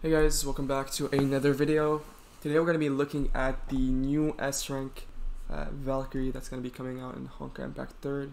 Hey guys, welcome back to another video. Today we're going to be looking at the new S rank uh, Valkyrie that's going to be coming out in Honkai Impact 3rd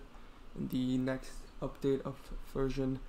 in the next update of version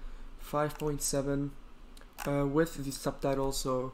5.7 uh, with the subtitles so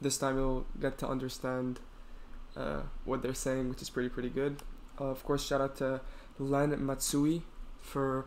this time you'll get to understand uh, what they're saying which is pretty pretty good. Uh, of course shout out to Len Matsui for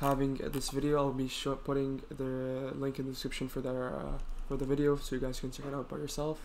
having this video. I'll be putting the link in the description for their uh, for the video so you guys can check it out by yourself.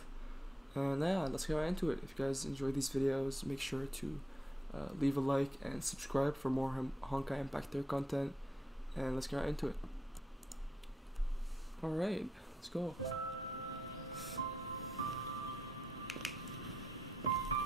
And yeah, let's get right into it. If you guys enjoy these videos, make sure to uh, leave a like and subscribe for more Honkai Impact 3 content. And let's get right into it. Alright, let's go.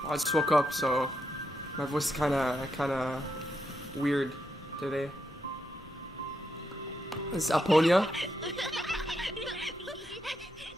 I just woke up, so my voice is kind of kind of weird today. 阿婆尼啊！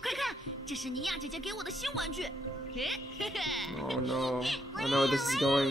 快看，这是尼亚姐姐给我的新玩具。Oh no! Oh no! This is going.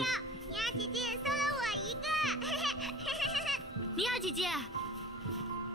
尼亚姐姐送了我一个。尼亚姐姐，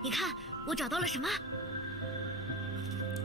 你看我找到了什么？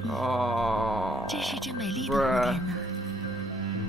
哦，真是这美丽的蝴蝶呢。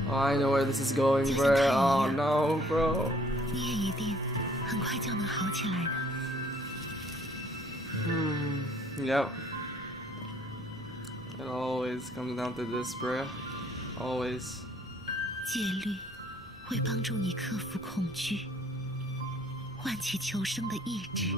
I know where this is going, bro. Oh no, bro. 你也一定很快就能好起来的。Hmm. Yep. It always comes down to this, bruh. Always. 戒律会帮助你克服恐惧，唤起求生的意志。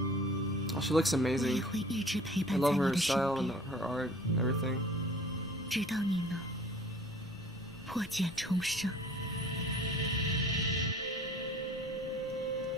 Oh, she looks amazing. 会一直陪 I 伴在 love 你 her 的身 style 边 and，her art and everything. 直到你能破茧重生。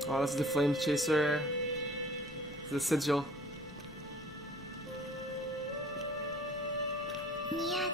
Oh, that's the flame chaser. The sigil.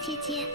姐姐，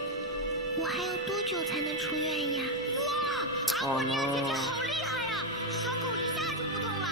我还要多久才能出院呀？哇，阿波尼亚姐姐好厉害呀，伤口一下就不痛了。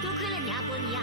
多亏了你，阿波尼亚，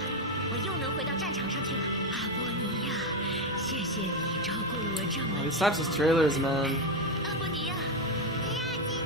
我又能回到战场上去了。阿波尼亚，谢谢你照顾了我这 Oh, 么 these types of trailers, man. 阿波尼亚，姐姐。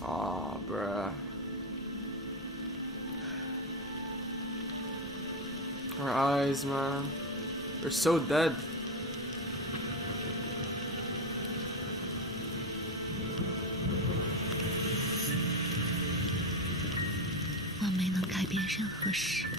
Aw, bruh. Her eyes, man. They're so dead.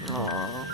Aww.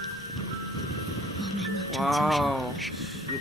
Wow, she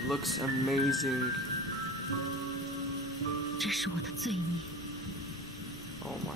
looks amazing. Oh my.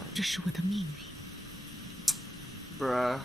Bruh.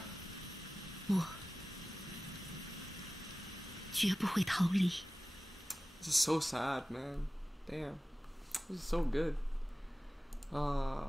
我绝不会逃离。 This is so sad, man. Damn. This is so good. Uh,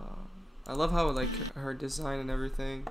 I love how like her design and everything.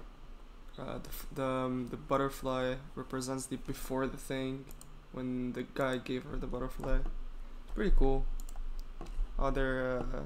Uh, the f- the, um, the butterfly represents the before the thing when the guy gave her the butterfly. It's pretty cool. Other uh,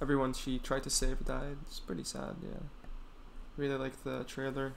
everyone she tried to save died. It's pretty sad. Yeah. Really like the trailer.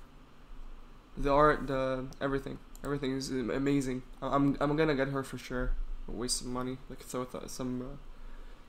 The art, the everything, everything is amazing. I'm I'm gonna get her for sure. Waste some money, like throw th- some uh,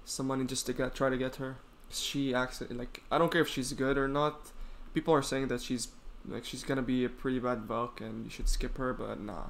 some money just to get try to get her. She acts like I don't care if she's good or not. People are saying that she's like she's gonna be a pretty bad Valk and you should skip her, but nah.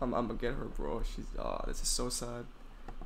I'm I'm gonna get her, bro. She's ah, this is so sad.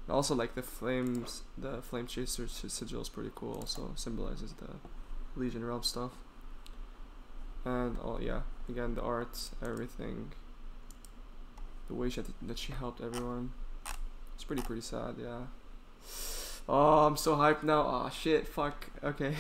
And also like the flames, the flame chaser sigil is pretty cool. Also symbolizes the Elysian realm stuff. And oh yeah, again the art, everything. The way she that she helped everyone. It's pretty pretty sad, yeah. Oh, I'm so hyped now. Oh shit, fuck. Okay.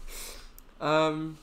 um,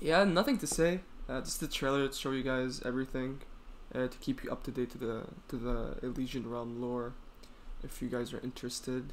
yeah, nothing to say. Uh, just the trailer to show you guys everything, uh, to keep you up to date to the to the Elysian Realm lore, if you guys are interested.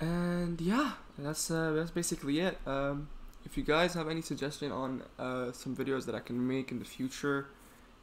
And yeah, that's uh, that's basically it. Um, if you guys have any suggestion on uh, some videos that I can make in the future,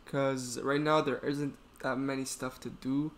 because right now there isn't that many stuff to do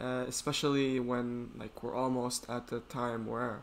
uh, especially when like we're almost at the time where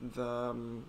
the um,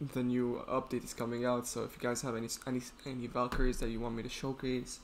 the new update is coming out. So if you guys have any any any Valkyries that you want me to showcase,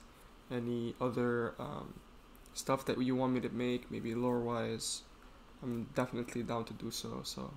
any other um, stuff that you want me to make, maybe lore wise, I'm definitely down to do so. So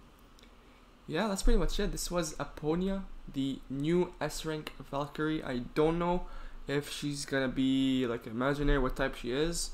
yeah, that's pretty much it. This was Aponia, the new S rank Valkyrie. I don't know if she's gonna be like imaginary, what type she is,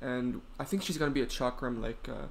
and I think she's gonna be a chakram like uh,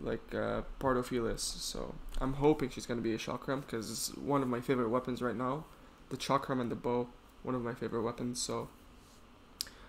like uh, Pardofelis. So I'm hoping she's gonna be a chakram because it's one of my favorite weapons right now, the chakram and the bow, one of my favorite weapons. So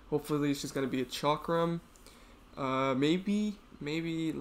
hopefully she's gonna be a chakram. Uh, maybe maybe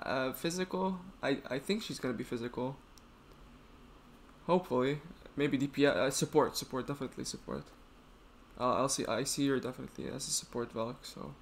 uh, physical. I I think she's gonna be physical. Hopefully, maybe DPS uh, support support definitely support. Uh, I'll see I see her definitely as a support Valk. So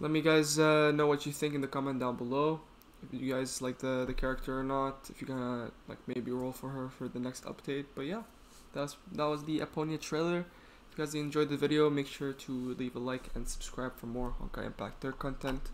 let me guys uh, know what you think in the comment down below. If you guys like the the character or not. If you're gonna like maybe roll for her for the next update. But yeah, that's that was the Aponia trailer. If you guys enjoyed the video, make sure to leave a like and subscribe for more Honkai Impact 3 content.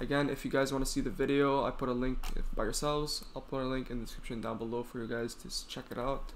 Again, if you guys want to see the video, I put a link by yourselves. I'll put a link in the description down below for you guys to check it out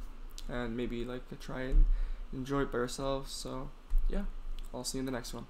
and maybe like try and enjoy it by yourselves. So yeah, I'll see you in the next one.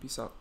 Peace out.